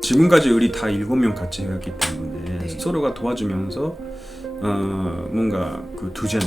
지금까지 우리 다 일곱 명 같이 해왔기 때문에 네. 서로가 도와주면서 어, 뭔가 그 투쟁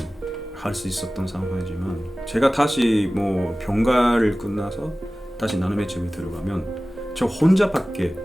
할수 있었던 상황이지만 제가 다시 뭐 병가를 끝나서 다시 나눔의 집에 들어가면 저 혼자밖에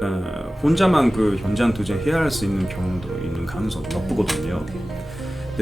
어, 혼자만 그 현장 투쟁 해야 할 수 있는 경우도 있는 가능성이 높거든요.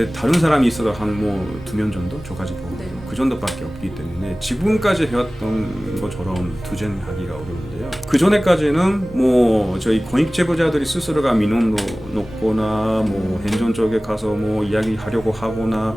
네. 근데 다른 사람이 있어도 한 뭐 두 명 정도 저까지 보고 네. 그 정도밖에 없기 때문에 지금까지 해왔던 것처럼 투쟁하기가 어려운데요. 그 전에까지는 뭐 저희 권익 제보자들이 스스로가 민원 놓- 놓거나 뭐 행정 쪽에 가서 뭐 이야기하려고 하거나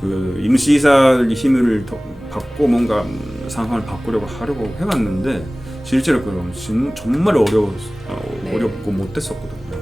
그 임시이사 힘을 더 받고 뭔가 음, 상황을 바꾸려고 하려고 해봤는데 실제로 그럼 진- 정말 어려워 어, 네. 어렵고 못됐었거든요.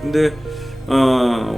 근데 어,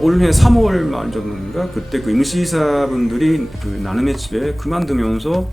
올해 3월 말전인가 그때 그 임시이사분들이 그 나눔의 집에 그만두면서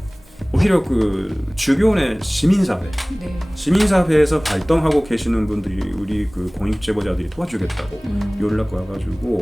오히려 그 주변의 시민사회 네. 시민사회에서 활동하고 계시는 분들이 우리 그 공익제보자들이 도와주겠다고 음. 연락 와가지고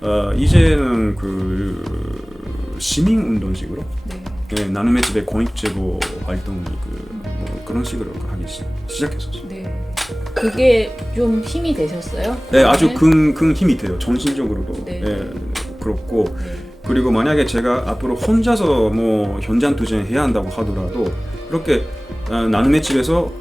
어, 이제는 그 시민운동식으로 네. 네, 나눔의 집에 공익제보 활동이 그뭐 그런 식으로 하기 시- 시작했었어요. 네. 그게 좀 힘이 되셨어요? 네, 아주 네. 큰, 큰 힘이 돼요. 정신적으로도 네. 예, 그렇고 네. 그리고 만약에 제가 앞으로 혼자서 뭐 현장 투쟁 해야 한다고 하더라도 그렇게 어, 나눔의 집에서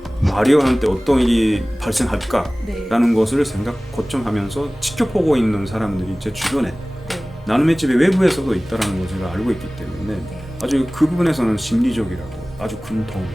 마리오한 때 어떤 일이 발생할까라는 네. 것을 생각 걱정하면서 지켜보고 있는 사람들이 제 주변에 네. 나눔의 집의 외부에서도 있다라는 걸 제가 알고 있기 때문에 네. 아주 그 부분에서는 심리적이라고 아주 큰 도움이.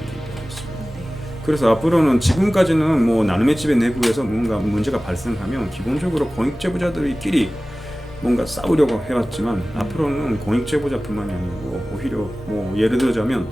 그래서 앞으로는 지금까지는 뭐 나눔의 집의 내부에서 뭔가 문제가 발생하면 기본적으로 공익제보자들끼리 뭔가 싸우려고 해왔지만 앞으로는 공익제보자뿐만이 아니고 오히려 뭐 예를 들자면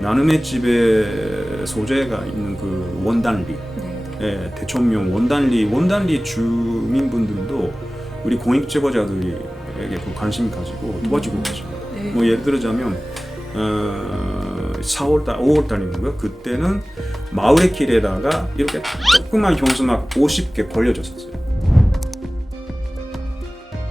나눔의 집의 소재가 있는 그 원단리 네. 예, 대천명 원단리 원단리 주민분들도 우리 공익제보자들에게 그 관심 가지고 도와주고 계십니다. 네. 뭐 예를 들자면 어, 4월달, 5월달인가 그때는 마을의 길에다가 이렇게 조그만 현수막 50개 걸려졌었어요.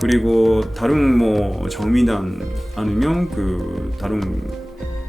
그리고 다른 뭐 정미단 아니면 그 다른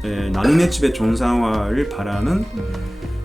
에, 나눔의 집의 정상화를 바라는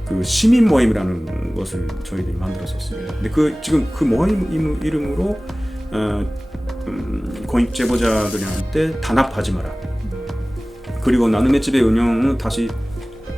그 시민 모임이라는 것을 저희들이 만들었었어요. 근데 그 지금 그 모임 이름- 이름으로 어, 음, 공익 제보자들한테 단합하지 마라. 그리고 나눔의 집의 운영은 다시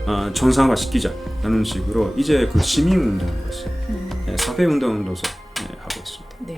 어, 정상화 시키자라는 식으로 이제 그 시민 했어요. 음. 네, 사회 운동으로서 네, 하고 있습니다. 네.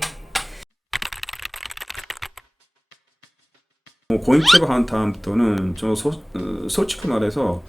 뭐 공익 제보한 다음부터는 저 소, 어, 솔직히 말해서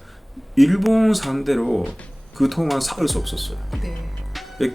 일본 상대로 그동안 싸울 수 없었어요. 네.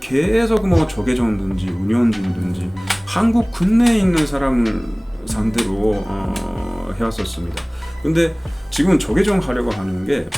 계속 뭐 조계종든지 운영진든지 한국 국내에 있는 사람을 상대로 어, 해왔었습니다. 근데 지금 조계종 하려고 하는 게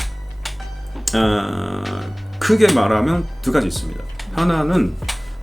어, 크게 말하면 두 가지 있습니다. 하나는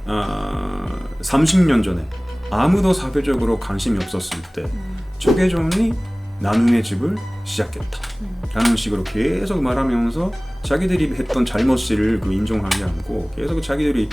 어, 30년 전에 아무도 사회적으로 관심이 없었을 때 음. 조계종이 나눔의 집을 시작했다. 음. 라는 식으로 계속 말하면서 자기들이 했던 잘못을 그 인정하지 않고 계속 자기들이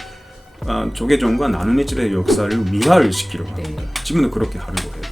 아, 조계종과 나눔의 집의 역사를 미화시키려고 합니다. 네. 지금도 그렇게 하려고 해요.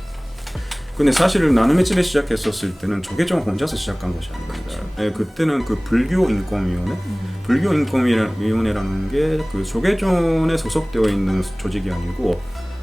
근데 사실은 나눔의 집에 시작했었을 때는 조계종 혼자서 시작한 것이 아닙니다. 예, 그때는 그 불교 인권위원회, 음. 불교 인권위원회라는 게 그 조계종에 소속되어 있는 조직이 아니고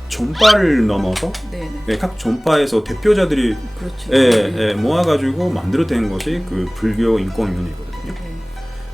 존파를 넘어서 네. 네. 예, 각 존파에서 대표자들이 그렇죠. 예, 네. 예, 모아가지고 만들어낸 것이 그 불교 인권위원회거든요. 네.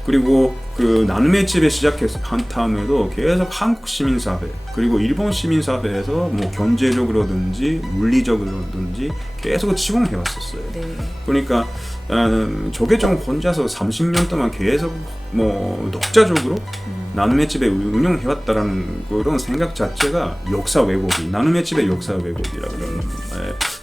그리고 그 나눔의 집에 시작해서 한 다음에도 계속 한국 시민사회 그리고 일본 시민사회에서 뭐 경제적으로든지 물리적으로든지 계속 지원해 왔었어요. 네. 그러니까 음, 조계종 혼자서 30년 동안 계속 뭐 독자적으로 음. 나눔의 집에 운영해 왔다라는 그런 생각 자체가 역사 왜곡이 나눔의 집의 역사 왜곡이라고 저는 예,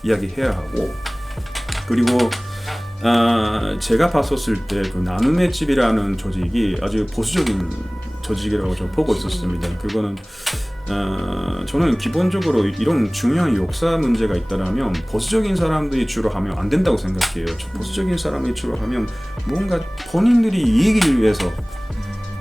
이야기해야 하고 그리고 아, 제가 봤었을 때 그 나눔의 집이라는 조직이 아주 보수적인 조직이라고 저 보고 있었습니다. 그거는 어, 저는 기본적으로 이런 중요한 역사 문제가 있다라면 보수적인 사람들이 주로 하면 안 된다고 생각해요. 저 보수적인 사람이 주로 하면 뭔가 본인들이 이익을 위해서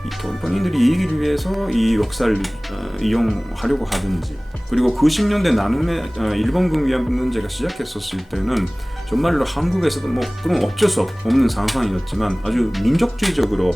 이- 본- 본인들이 이익을 위해서 이 역사를 어, 이용하려고 하든지 그리고 90년대 나눔의 어, 일본군 위안 문제가 시작했었을 때는 정말로 한국에서도 뭐 그런 어쩔 수 없- 없는 상황이었지만 아주 민족주의적으로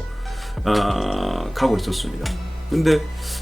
어, 가고 있었습니다. 근데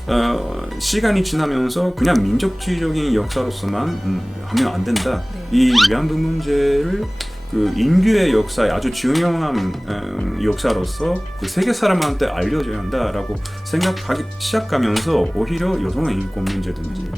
어, 시간이 지나면서 그냥 민족주의적인 역사로서만 음, 하면 안 된다. 네. 이 위안부 문제를 그 인류의 역사에 아주 중요한 음, 역사로서 그 세계 사람한테 알려줘야 한다라고 생각하기 시작하면서 오히려 여성의 인권 문제든지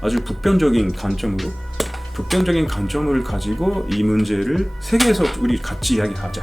아주 보편적인 관점으로 보편적인 관점을 가지고 이 문제를 세계에서 우리 같이 이야기하자.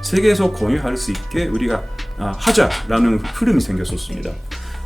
세계에서 공유할 수 있게 우리가 아, 하자라는 흐름이 생겼었습니다.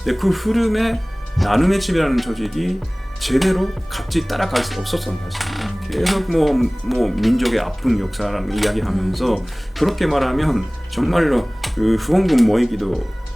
근데 그 흐름에 나눔의 집이라는 조직이 제대로 같이 따라갈 수 없었던 것입니다. 계속 뭐, 뭐 민족의 아픈 역사라는 이야기하면서 그렇게 말하면 정말로 그 후원금 모이기도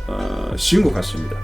어, 쉬운 것 같습니다.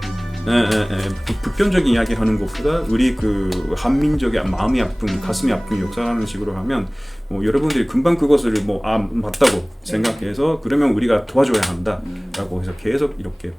예, 예, 예. 부- 보편적인 이야기 하는 것보다 우리 그 한민족의 마음이 아픈 가슴이 아픈 역사라는 식으로 하면 뭐 여러분들이 금방 그것을 뭐 아 맞다고 생각해서 그러면 우리가 도와줘야 한다라고 해서 계속 이렇게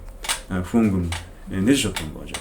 예, 후원금 예, 내주셨던 거죠.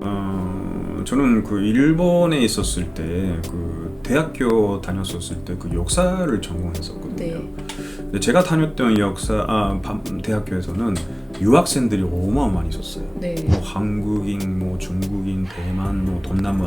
어, 저는 그 일본에 있었을 때 그 대학교 다녔었을 때 그 역사를 전공했었거든요. 네. 근데 제가 다녔던 역사 아 밤- 대학교에서는 유학생들이 어마어마많이 있었어요. 네. 뭐 한국인, 뭐 중국인, 대만, 뭐 동남아,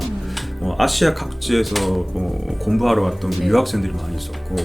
뭐 아시아 각지에서 뭐 공부하러 왔던 그 네. 유학생들이 많이 있었고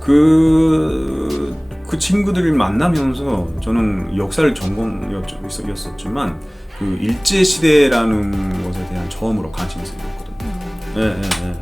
그, 그 친구들을 만나면서 저는 역사를 전공이었었지만 그 일제 시대라는 것에 대한 처음으로 관심이 생겼거든요. 예, 예, 예.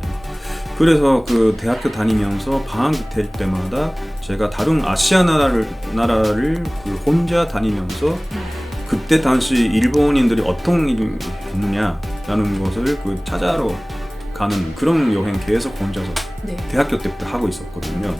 그래서 그 대학교 다니면서 방학 될 때마다 제가 다른 아시아 나라를 나라를 그 혼자 다니면서 그때 당시 일본인들이 어떤 일을 했느냐라는 것을 그 찾아러 가는 그런 여행 계속 혼자서 네. 대학교 때부터 하고 있었거든요.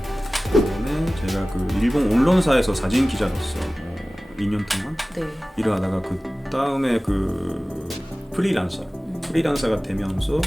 제가 그 일본 언론사에서 사진 기자로서 뭐 2년 동안 네. 일을 하다가 그 다음에 그 프리랜서 프리랜서가 되면서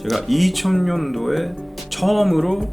제가 2000년도에 처음으로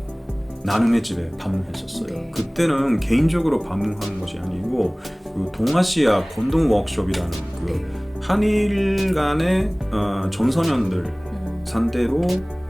나눔의 집에 방문했었어요. 네. 그때는 개인적으로 방문하는 것이 아니고 그 동아시아 공동 워크숍이라는 그 네. 한일 간의 어, 전소년들 음. 상대로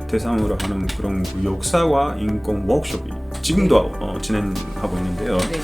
대상으로 하는 그런 그 역사와 인권 워크숍이 지금도 어, 진행하고 있는데요. 네.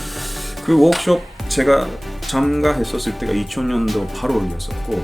그 워크숍 제가 참가했었을 때가 2000년도 8월이었었고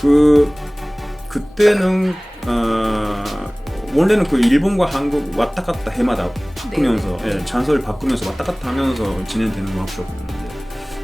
그 그때는 어, 원래는 그 일본과 한국 왔다 갔다 해마다 바꾸면서 네. 예, 잔소를 바꾸면서 왔다 갔다 하면서 진행되는 워크숍이었는데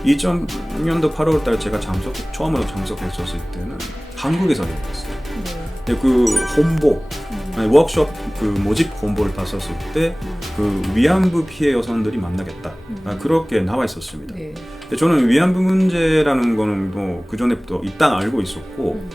2000년도 8월달 제가 참석 처음으로 참석했었을 때는 한국에서 열렸어요. 네. 근데 그 홍보 음. 아니, 워크숍 그 모집 홍보를 봤었을 때 그 위안부 피해 여성들이 만나겠다 아, 그렇게 나와 있었습니다. 네. 근데 저는 위안부 문제라는 거는 뭐그 전에부터 일단 알고 있었고 음.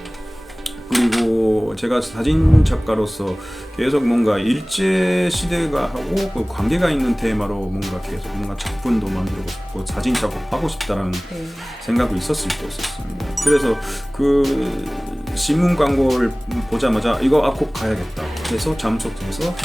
그리고 제가 사진 작가로서 계속 뭔가 일제 시대가 하고 그 관계가 있는 테마로 뭔가 계속 뭔가 작품도 만들고 싶고 사진 작업하고 싶다라는 네. 생각이 있었을 때였었습니다. 그래서 그 신문 광고를 보자마자 이거 아꼭 가야겠다 해서 참석해서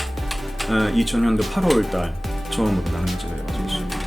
2000년도 8월 달 처음으로 나는 집에 와서 있습니다.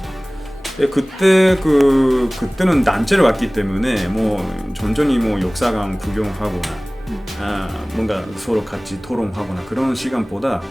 예, 그때 그 그때는 난제를 왔기 때문에 뭐 전전히 뭐 역사관 구경하거나 아, 뭔가 서로 같이 토론하거나 그런 시간보다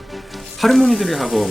할머니들이 하고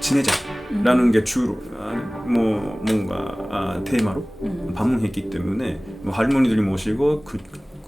지내자라는 게 주로 아, 뭐 뭔가 아, 테마로 음. 방문했기 때문에 뭐 할머니들이 모시고 그,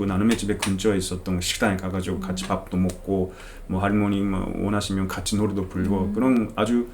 그 나눔의 집에 근처에 있었던 식당에 가가지고 같이 밥도 먹고 뭐 할머니 뭐 원하시면 같이 노래도 불고 그런 아주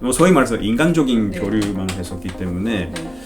뭐 소위 말해서 인간적인 네. 교류만 했었기 때문에 네.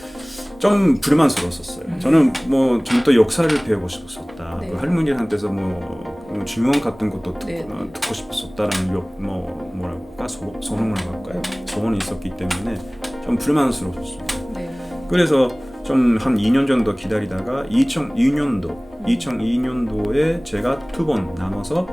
좀 불만스러웠었어요. 저는 뭐 좀 더 역사를 배우고 싶었었다. 네. 그 할머니한테서 뭐, 뭐 증언 같은 것도 듣, 네. 어, 듣고 싶었다라는 욕, 뭐 뭐라고 할까 소, 소문을 할까요? 소문이 있었기 때문에 좀 불만스러웠었어요. 네. 그래서 좀 한 2년 정도 기다리다가 2002년도 2002년도에 제가 두 번 나눠서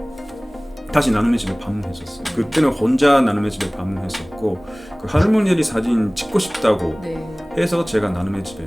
다시 나눔의 집에 방문했었어요. 그때는 혼자 나눔의 집에 방문했었고 그 할머니들이 사진 찍고 싶다고 네. 해서 제가 나눔의 집에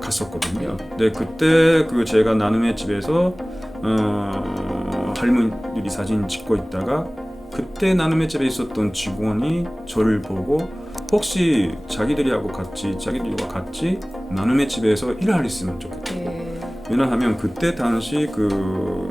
갔었거든요. 근데 그때 그 제가 나눔의 집에서 어, 할머니들이 사진 찍고 있다가 그때 나눔의 집에 있었던 직원이 저를 보고 혹시 자기들이하고 같이 자기들과 같이 나눔의 집에서 일할 수 있으면 좋겠다. 네. 왜냐하면 그때 당시 그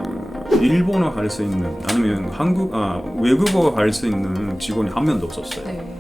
일본어 할 수 있는 아니면 한국 아 외국어 할 수 있는 직원이 한 명도 없었어요. 네.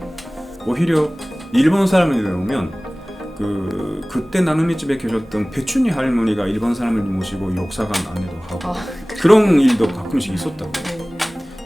오히려 일본 사람들이 오면 그 그때 나눔의 집에 계셨던 배춘이 할머니가 일본 사람을 모시고 역사관 안내도 하고 아, 그런 일도 가끔씩 있었다고. 네.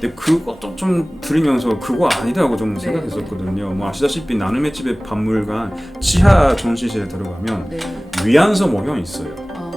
근데 그것도 좀 들으면서 그거 아니다고 좀 네, 생각했었거든요. 뭐 아시다시피 나눔의 집의 박물관 지하 전시실에 들어가면 네. 위안서 모형이 있어요. 아,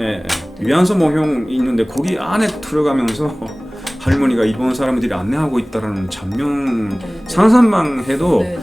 예, 예. 위안서 모형 있는데 거기 안에 들어가면서 할머니가 일본 사람들이 안내하고 있다라는 장면 네, 네. 상상만 해도 네, 네.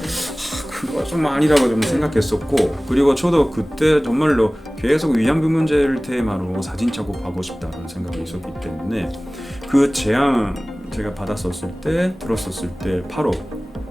그거 좀 아니라고 좀 네. 생각했었고 그리고 저도 그때 정말로 계속 위안부 문제를 테마로 사진 작업하고 싶다는 생각이 네. 있었기 때문에 그 제안 제가 받았었을 때 들었었을 때 바로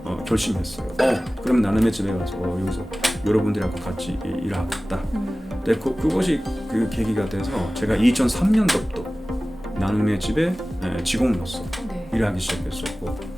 어, 결심했어요. 어, 그럼 나눔의 집에 가서 여기서 여러분들하고 같이 이- 일하겠다. 음, 근데 그, 그것이 그 계기가 돼서 제가 2003년도부터 나눔의 집에 에, 직원으로서 네. 일하기 시작했었고 에,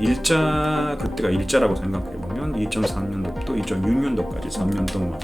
일자 그때가 일자라고 생각해 보면 2003년도부터 2006년도까지 3년 동안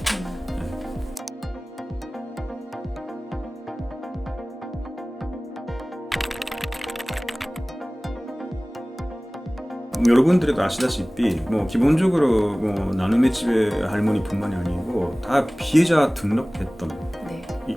뭐 여러분들도 아시다시피 뭐 기본적으로 뭐 나눔의 집의 할머니뿐만이 아니고 다 피해자 등록했던 네. 이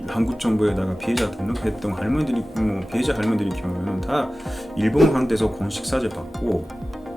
한국 정부에다가 피해자 등록했던 할머니들이 뭐 피해자 할머니들의 경우에는 다 일본한테서 공식 사죄 받고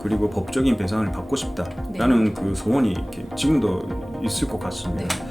그리고 법적인 배상을 받고 싶다라는 그 소원이 이렇게 지금도 있을 것 같습니다. 네.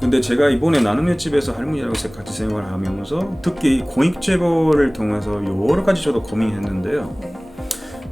근데 제가 이번에 나눔의 집에서 할머니랑 같이 생활을 하면서 특히 공익 제보를 통해서 여러 가지 저도 고민했는데요. 네.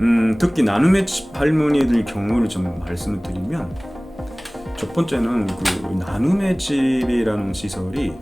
음, 특히 나눔의 집 할머니들 경우를 좀 말씀을 드리면 첫 번째는 그 나눔의 집이라는 시설이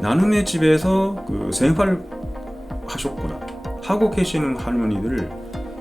나눔의 집에서 그 생활 하셨거나 하고 계시는 할머니들을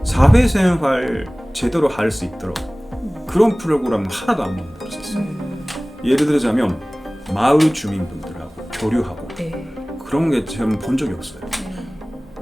사회 생활 제대로 할 수 있도록 그런 프로그램 하나도 안 만들었었어요. 음, 예를 들자면 마을 주민분들하고 교류하고 네. 그런 게 저는 본 적이 없어요. 네.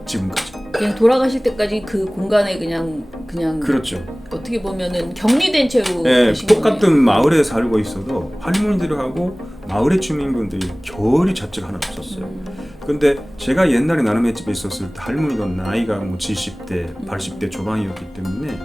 지금까지. 그냥 돌아가실 때까지 그 공간에 그냥 그냥 그렇죠. 어떻게 보면은 격리된 채로 예, 계신 똑같은 거네요. 마을에 살고 있어도 할머니들하고 마을의 주민분들이 결이 자체가 하나 없었어요. 음, 근데 제가 옛날에 나눔의 집에 있었을 때 할머니가 나이가 뭐 70대, 80대 초반이었기 때문에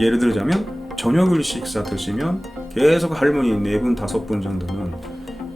예를 들자면 저녁을 식사 드시면 계속 할머니 네 분 다섯 분 정도는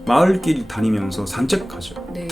마을길 다니면서 산책하죠. 네.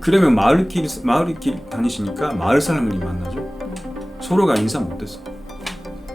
그러면 마을길 마을길 다니시니까 마을 사람들이 만나죠. 서로가 인사 못했어.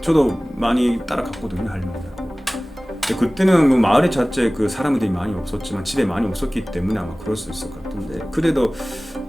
저도 많이 따라갔거든요. 근데 그때는 뭐 마을에 자체 그 사람들이 많이 없었지만 집에 많이 없었기 때문에 아마 그럴 수 있을 것 같은데 그래도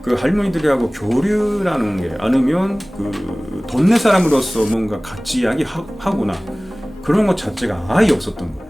그 할머니들하고 교류라는 게 아니면 그 동네 사람으로서 뭔가 같이 이야기하거나 그런 것 자체가 아예 없었던 거예요.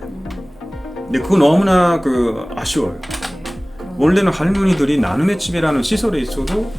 근데 그거 너무나 그 아쉬워요. 그런- 원래는 할머니들이 나눔의 집이라는 시설에 있어도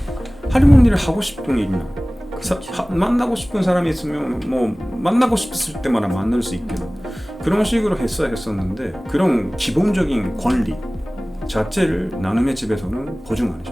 할머니를 하고 싶은 게 있나 사- 하- 만나고 싶은 사람이 있으면 뭐 만나고 싶을 때마다 만날 수 있게 그런 식으로 했어야 했었는데 그런 기본적인 권리 자체를 나눔의 집에서는 보증 안.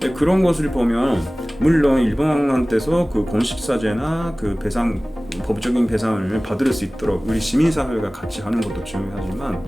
근데 그런 것을 보면 물론 일본한테서 그 공식사죄나 그 배상 법적인 배상을 받을 수 있도록 우리 시민사회가 같이 하는 것도 중요하지만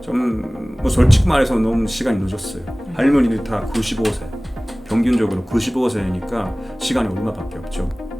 좀 뭐 솔직히 말해서 너무 시간이 늦었어요. 할머니들 다 95세 평균적으로 95세니까 시간이 얼마밖에 없죠.